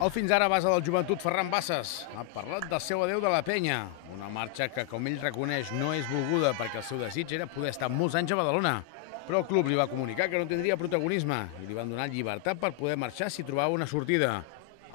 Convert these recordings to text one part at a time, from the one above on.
El fins ara base del joventut Ferran Bassas ha parlat del seu adeu de la penya, una marxa que, com ell reconeix, no és volguda perquè el seu desig era poder estar molts anys a Badalona. Però el club li va comunicar que no tindria protagonisme i li van donar llibertat per poder marxar si trobava una sortida.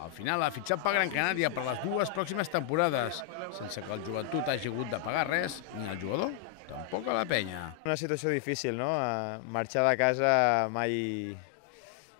Al final ha fitxat per Gran Canària per les dues pròximes temporades, sense que el joventut hagi hagut de pagar res, ni el jugador, tampoc a la penya. Una situació difícil, no? Eh, Marxar de casa mai,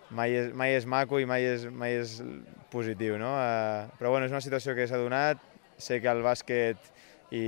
mai, és, mai és maco i mai és, mai és positiu, no? Eh, però bueno, és una situació que s'ha donat, sé que el bàsquet i,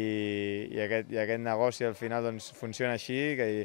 i, aquest, i aquest negoci al final doncs, funciona així, que hi,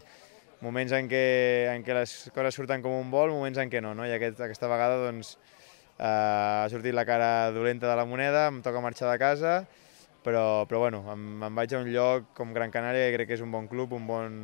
moments en què, en què les coses surten com un vol, moments en què no, no? i aquest, aquesta vegada doncs, eh, ha sortit la cara dolenta de la moneda, em toca marxar de casa, però, però bueno, em, em vaig a un lloc com Gran Canària que crec que és un bon club, un bon,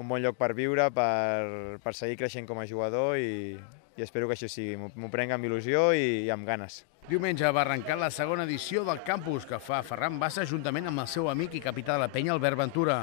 un bon lloc per viure, per, per seguir creixent com a jugador i, i espero que això sigui. M'ho prenc amb il·lusió i, i amb ganes. Diumenge va arrencar la segona edició del campus que fa Ferran Bassa juntament amb el seu amic i capità de la penya, Albert Ventura,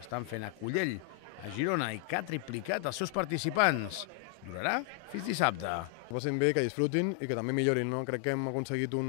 estan fent a Cullell, a Girona i que ha triplicat els seus participants. Durarà fins dissabte. Que passin bé, que disfrutin i que també millorin. No? Crec que hem aconseguit un,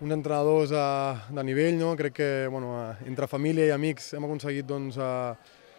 uns entrenadors a, de nivell, no? crec que bueno, entre família i amics hem aconseguit doncs, a,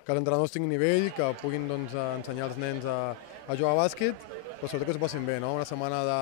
que els entrenadors tinguin nivell, que puguin doncs, ensenyar als nens a, a jugar a bàsquet, però sobretot que s'ho passin bé, no? una setmana de,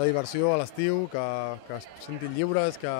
de diversió a l'estiu, que, que es sentin lliures, que,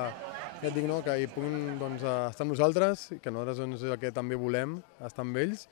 ja et dic, no? que hi puguin doncs, estar amb nosaltres, que nosaltres doncs, és el que també volem, estar amb ells,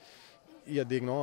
i et dic, no?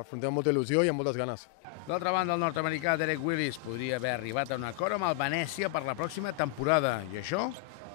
afrontem amb molta il·lusió i amb moltes ganes. D'altra banda, el nord-americà Derek Willis podria haver arribat a un acord amb el Venècia per la pròxima temporada, i això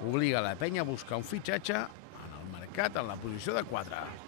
obliga la penya a buscar un fitxatge en el mercat en la posició de 4.